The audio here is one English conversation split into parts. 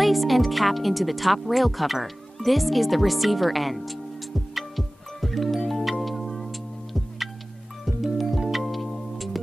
Place end cap into the top rail cover. This is the receiver end.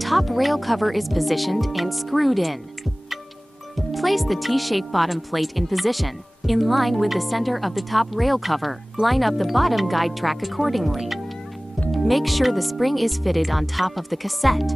Top rail cover is positioned and screwed in. Place the T-shaped bottom plate in position, in line with the center of the top rail cover. Line up the bottom guide track accordingly. Make sure the spring is fitted on top of the cassette.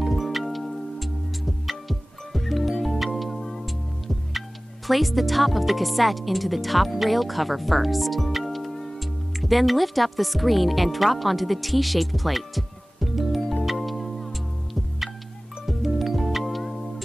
Place the top of the cassette into the top rail cover first. Then lift up the screen and drop onto the T-shaped plate.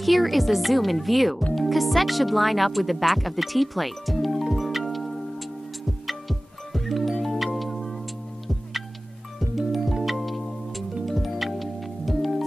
Here is the zoom-in view. Cassette should line up with the back of the T-plate.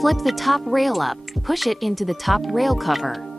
Flip the top rail up, push it into the top rail cover.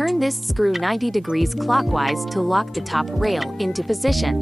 Turn this screw 90 degrees clockwise to lock the top rail into position.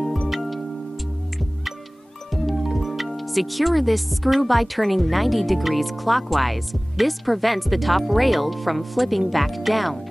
Secure this screw by turning 90 degrees clockwise. This prevents the top rail from flipping back down.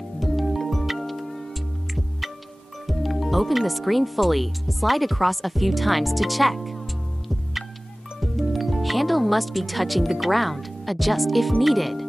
Open the screen fully, slide across a few times to check. Handle must be touching the ground, adjust if needed.